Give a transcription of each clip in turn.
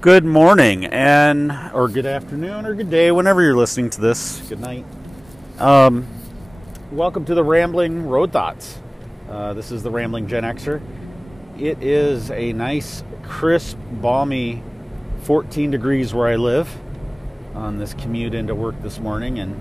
Good morning, and or good afternoon, or good day, whenever you're listening to this. Good night. Um, welcome to the Rambling Road Thoughts. Uh, this is the Rambling Gen Xer. It is a nice, crisp, balmy 14 degrees where I live on this commute into work this morning, and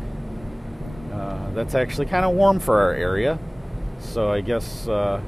uh, that's actually kind of warm for our area. So I guess uh,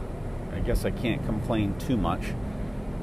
I guess I can't complain too much.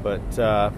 But uh,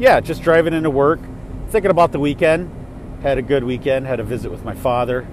yeah, just driving into work, thinking about the weekend. Had a good weekend. Had a visit with my father,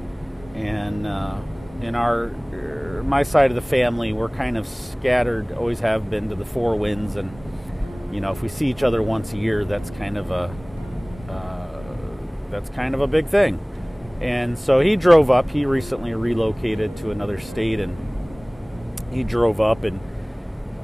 and uh, in our er, my side of the family, we're kind of scattered. Always have been to the four winds, and you know, if we see each other once a year, that's kind of a uh, that's kind of a big thing. And so he drove up. He recently relocated to another state, and he drove up and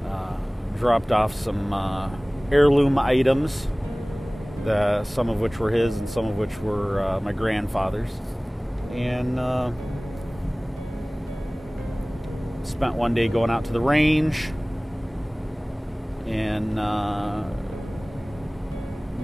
uh, dropped off some uh, heirloom items, the, some of which were his and some of which were uh, my grandfather's. And uh, spent one day going out to the range and uh,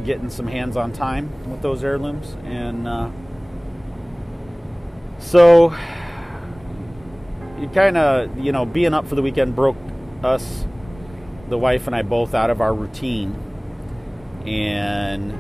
getting some hands on time with those heirlooms. And uh, so you kind of, you know, being up for the weekend broke us, the wife and I, both out of our routine. And,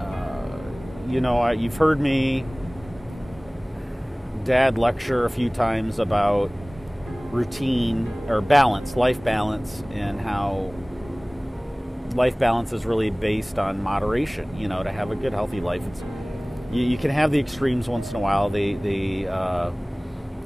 uh, you know, I, you've heard me, dad, lecture a few times about routine or balance, life balance, and how life balance is really based on moderation. You know, to have a good, healthy life, it's you, you can have the extremes once in a while. They they uh,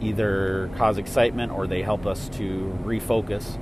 either cause excitement or they help us to refocus.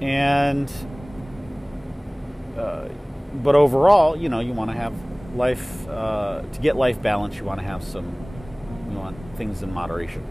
And uh, but overall, you know, you want to have life uh, to get life balance. You want to have some you want things in moderation.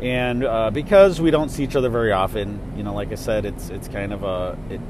And uh, because we don't see each other very often, you know, like I said, it's it's kind of a it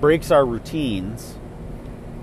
breaks our routines.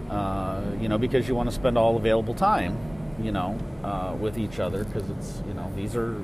Uh, you know, because you want to spend all available time, you know, uh, with each other because it's you know these are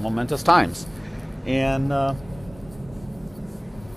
momentous times, and uh,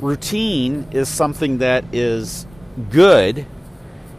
routine is something that is good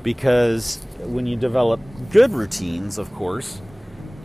because when you develop good routines, of course,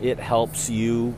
it helps you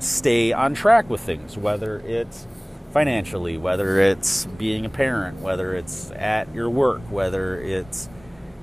stay on track with things, whether it's financially, whether it's being a parent, whether it's at your work, whether it's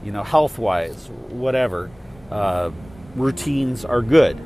you know health wise, whatever. Uh, routines are good,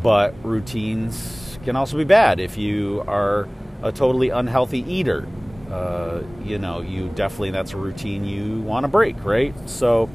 but routines can also be bad if you are a totally unhealthy eater. Uh, you know, you definitely that's a routine you want to break, right? So,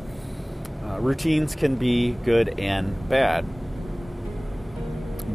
uh, routines can be good and bad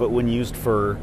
but when used for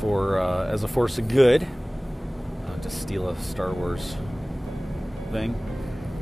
for uh, as a force of good, uh, to steal a Star Wars thing,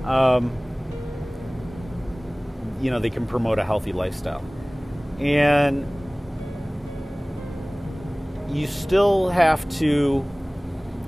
um, you know, they can promote a healthy lifestyle, and you still have to.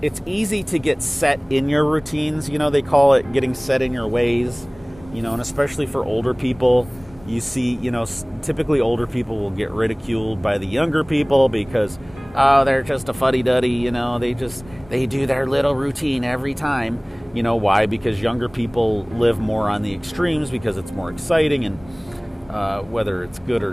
It's easy to get set in your routines. You know, they call it getting set in your ways. You know, and especially for older people you see, you know, typically older people will get ridiculed by the younger people because, oh, they're just a fuddy duddy, you know, they just, they do their little routine every time. You know, why? Because younger people live more on the extremes because it's more exciting and uh, whether it's good or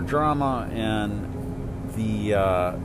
drama and the, uh,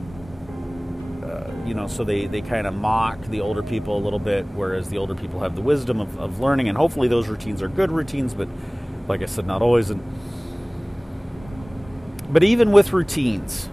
you know, so they, they kind of mock the older people a little bit, whereas the older people have the wisdom of, of learning, and hopefully those routines are good routines, but like I said, not always. And but even with routines,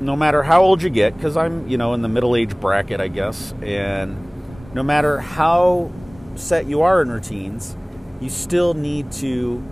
no matter how old you get, because I'm, you know, in the middle age bracket, I guess, and no matter how set you are in routines, you still need to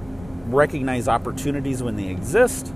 recognize opportunities when they exist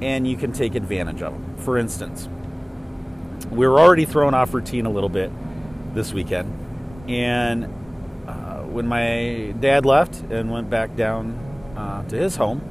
and you can take advantage of them. For instance, we were already thrown off routine a little bit this weekend, and uh, when my dad left and went back down uh, to his home,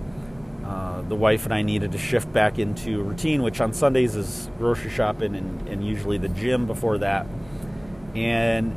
uh, the wife and I needed to shift back into routine, which on Sundays is grocery shopping and, and usually the gym before that. And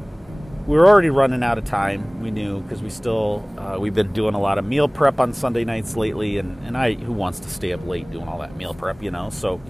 we were already running out of time. We knew because we still uh, we've been doing a lot of meal prep on Sunday nights lately, and and I who wants to stay up late doing all that meal prep, you know. So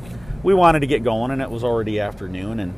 we wanted to get going, and it was already afternoon, and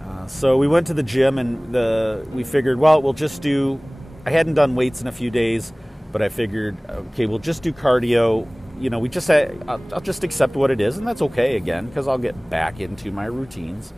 uh, so we went to the gym, and the we figured, well, we'll just do I hadn't done weights in a few days, but I figured, okay, we'll just do cardio. You know, we just I'll, I'll just accept what it is, and that's okay again because I'll get back into my routines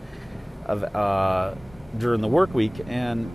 of uh, during the work week and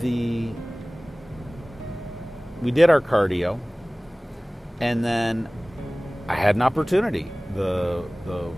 the we did our cardio and then I had an opportunity. The the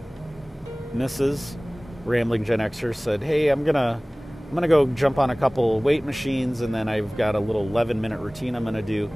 Mrs. Rambling Gen Xer said, "Hey, I'm gonna I'm gonna go jump on a couple weight machines, and then I've got a little 11 minute routine I'm gonna do."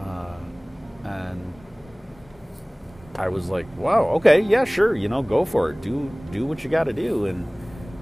Uh, and I was like, "Wow, okay, yeah, sure, you know, go for it. Do do what you got to do." And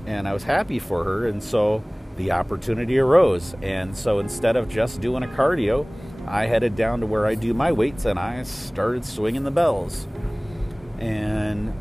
and I was happy for her, and so the opportunity arose. And so instead of just doing a cardio, I headed down to where I do my weights and I started swinging the bells. And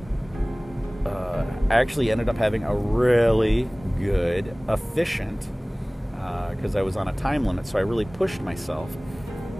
uh, I actually ended up having a really good, efficient, because uh, I was on a time limit, so I really pushed myself.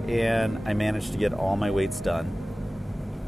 And I managed to get all my weights done,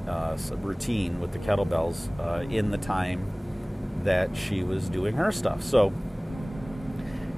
uh, routine with the kettlebells uh, in the time that she was doing her stuff. So,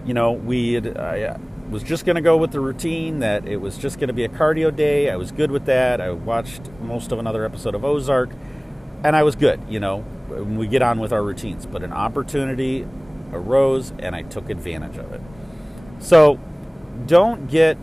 you know, we had, uh, was just going to go with the routine that it was just going to be a cardio day. I was good with that. I watched most of another episode of Ozark, and I was good, you know, we get on with our routines. But an opportunity arose, and I took advantage of it. So don't get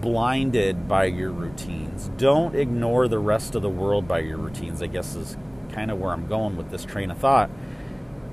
blinded by your routines. Don't ignore the rest of the world by your routines, I guess is kind of where I'm going with this train of thought.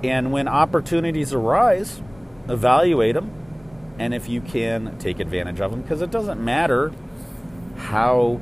And when opportunities arise, evaluate them and if you can take advantage of them because it doesn't matter how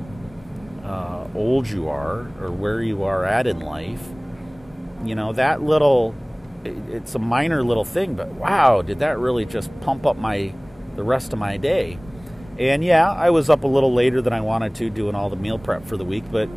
uh, old you are or where you are at in life you know that little it's a minor little thing but wow did that really just pump up my the rest of my day. And yeah i was up a little later than i wanted to doing all the meal prep for the week but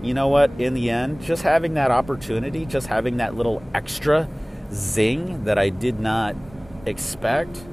you know what? In the end just having that opportunity just having that little extra zing that i did not expect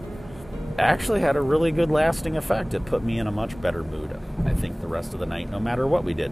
actually had a really good lasting effect. It put me in a much better mood, I think, the rest of the night, no matter what we did.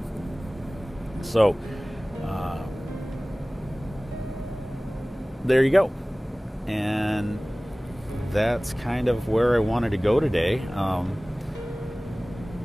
So, uh, there you go. And that's kind of where I wanted to go today. Um,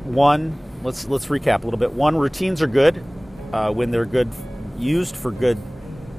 one, let's let's recap a little bit. One, routines are good uh, when they're good used for good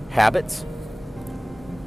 habits.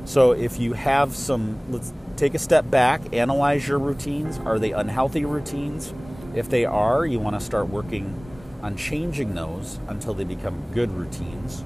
So if you have some, let's take a step back, analyze your routines. Are they unhealthy routines? If they are, you want to start working on changing those until they become good routines.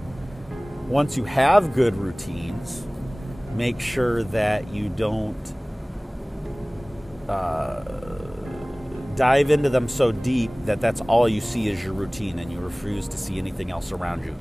Once you have good routines, make sure that you don't uh, dive into them so deep that that's all you see is your routine and you refuse to see anything else around you.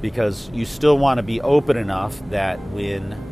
Because you still want to be open enough that when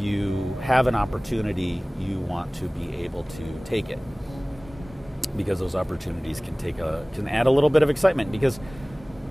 you have an opportunity, you want to be able to take it because those opportunities can take a can add a little bit of excitement because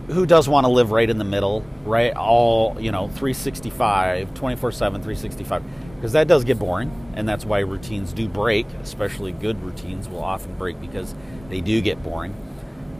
who does want to live right in the middle, right? All, you know, 365, 24 7, 365. Because that does get boring, and that's why routines do break, especially good routines will often break because they do get boring.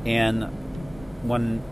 And when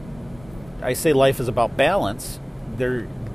I say life is about balance,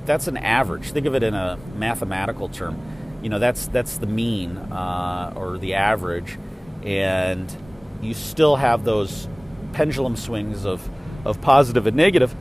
that's an average. Think of it in a mathematical term. You know, that's that's the mean uh, or the average, and you still have those pendulum swings of of positive and negative,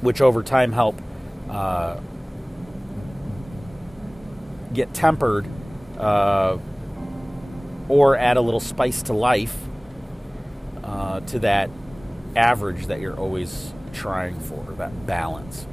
which over time help uh, get tempered uh, or add a little spice to life uh, to that average that you're always trying for, that balance.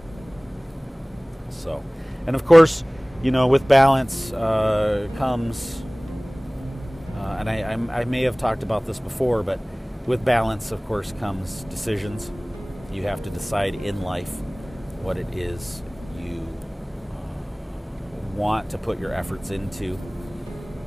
And of course, you know, with balance uh, comes, uh, and I, I, I, may have talked about this before, but with balance, of course, comes decisions. You have to decide in life what it is you uh, want to put your efforts into.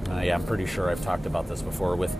Uh, yeah, I'm pretty sure I've talked about this before, with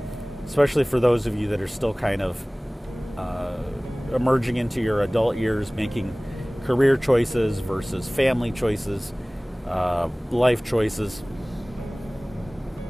especially for those of you that are still kind of uh, emerging into your adult years, making career choices versus family choices, uh, life choices.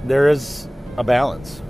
There is a balance.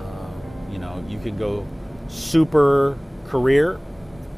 Uh, you know, you can go super career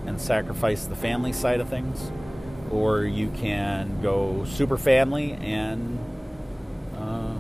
and sacrifice the family side of things, or you can go super family and uh,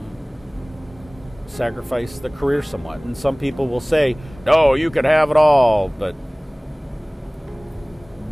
sacrifice the career somewhat. And some people will say, no, you can have it all, but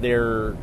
they're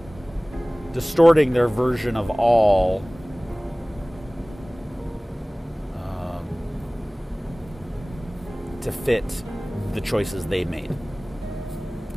distorting their version of all um, to fit the choices they made.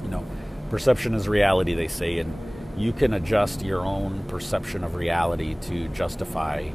You know, perception is reality, they say, and you can adjust your own perception of reality to justify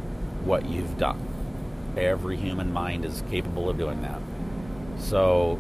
what you've done. Every human mind is capable of doing that. So,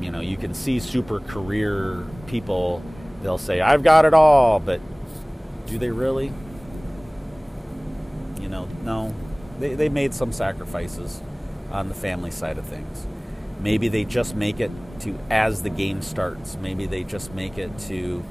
you know, you can see super career people, they'll say, I've got it all, but do they really? You know, no. They, they made some sacrifices on the family side of things. Maybe they just make it to as the game starts. Maybe they just make it to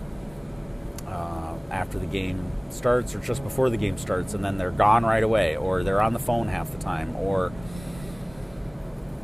uh, after the game starts or just before the game starts, and then they're gone right away, or they're on the phone half the time, or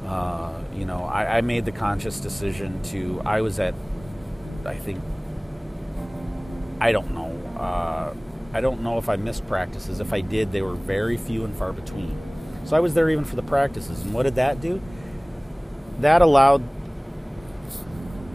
uh, you know, I, I made the conscious decision to. I was at, I think, I don't know. Uh, I don't know if I missed practices. If I did, they were very few and far between. So I was there even for the practices. And what did that do? That allowed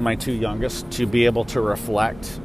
my two youngest to be able to reflect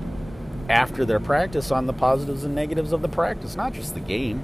after their practice on the positives and negatives of the practice, not just the game,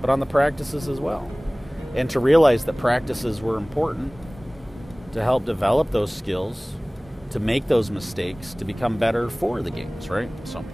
but on the practices as well. And to realize that practices were important to help develop those skills, to make those mistakes, to become better for the games, right? So.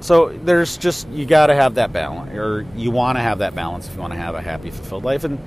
So there's just you got to have that balance or you want to have that balance if you want to have a happy fulfilled life. And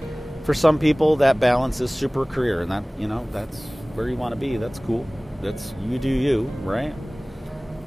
for some people that balance is super career and that you know that's where you want to be that's cool. That's you do you right?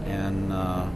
And uh,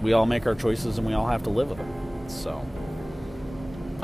we all make our choices and we all have to live with them so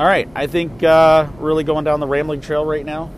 all right i think uh, really going down the rambling trail right now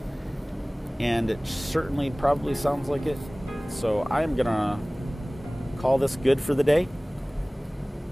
and it certainly probably sounds like it so i am gonna call this good for the day.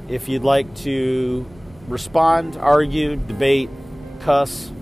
If you'd like to respond, argue, debate, cuss,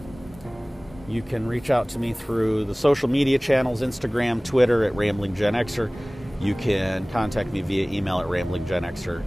you can reach out to me through the social media channels Instagram, Twitter at RamblingGenXer. You can contact me via email at ramblinggenxer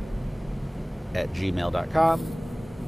at gmail.com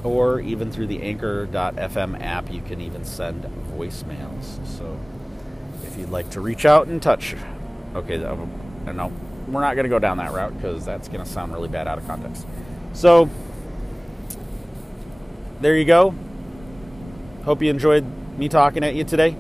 or even through the anchor.fm app, you can even send voicemails. So if you'd like to reach out and touch, okay, I don't know we're not going to go down that route because that's going to sound really bad out of context. So, there you go. Hope you enjoyed me talking at you today.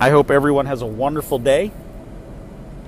I hope everyone has a wonderful day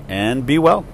and be well.